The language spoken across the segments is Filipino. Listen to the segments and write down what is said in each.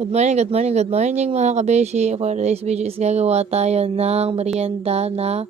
Good morning, good morning, good morning mga kabeshi. For today's video is gagawa tayo ng merienda na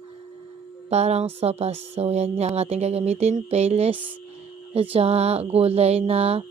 parang sopas. So, yan nga ang ating gagamitin. Payless at saka gulay na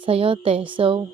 sayote. So,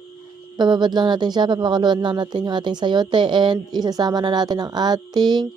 bababad lang natin siya. Papakuluan lang natin yung ating sayote and isasama na natin ang ating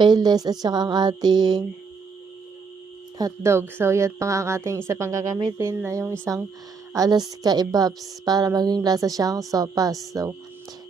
payless at saka ang ating hotdog. So, yan pa nga ang ating isa pang gagamitin na yung isang alas kaibabs para maging lasa siyang sopas. So,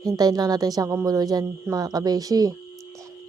hintayin lang natin siyang kumulo dyan mga kabeshi.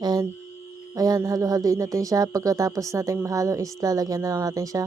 And, ayan, halo-haloin natin siya. Pagkatapos nating mahalo is lalagyan na lang natin siya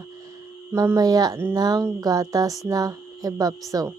mamaya ng gatas na ebab. So,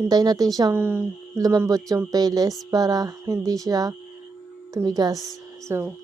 hintayin natin siyang lumambot yung payless para hindi siya tumigas. So,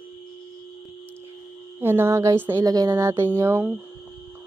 ayan na nga guys, nailagay na natin yung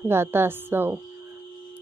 gatas. So,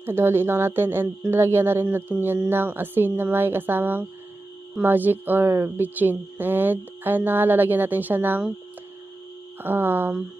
Nadahuli lang natin and nalagyan na rin natin yan ng asin na may kasamang magic or bitchin. And ayun na nga, lalagyan natin siya ng um,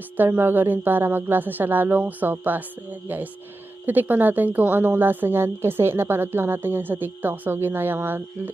star margarine para maglasa siya lalong sopas. Ayan guys. Titikpan natin kung anong lasa niyan kasi napanood lang natin yan sa TikTok. So ginaya,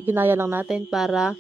ginaya lang natin para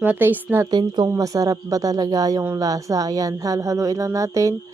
ma-taste natin kung masarap ba talaga yung lasa. Ayan, halo-haloin lang natin.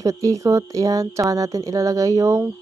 Ikot-ikot. Ayan, tsaka natin ilalagay yung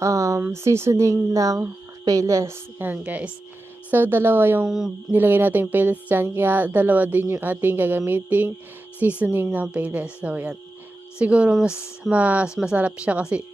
um, seasoning ng payless. Yan guys. So, dalawa yung nilagay natin payless dyan. Kaya, dalawa din yung ating gagamiting seasoning ng payless. So, yan. Siguro, mas, mas masarap siya kasi,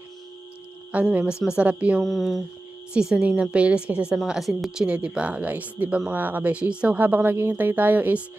ano eh, mas masarap yung seasoning ng payless kaysa sa mga asin bitchin eh, di ba guys? Di ba mga kabeshi? So, habang naghihintay tayo is,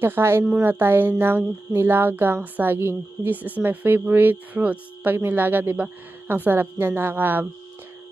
kakain muna tayo ng nilagang saging. This is my favorite fruits. Pag nilaga, di ba? Ang sarap niya, nakaka...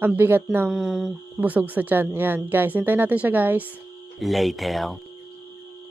Ang bigat ng busog sa tiyan. Yan, guys. Hintayin natin siya, guys. Later.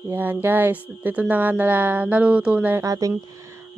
Yan, guys. Dito na nga nala, naluto na yung ating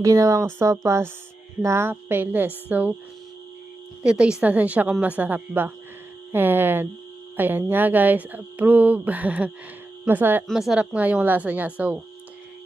ginawang sopas na payless. So, titaste natin siya kung masarap ba. And, ayan nga, guys. Approve. Masa masarap nga yung lasa niya. So,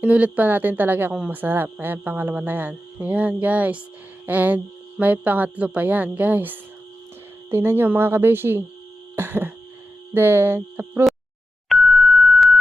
inulit pa natin talaga kung masarap. Ayan, pangalawa na yan. Ayan, guys. And, may pangatlo pa yan, guys. Tingnan nyo, mga kabeshi. Then, approve.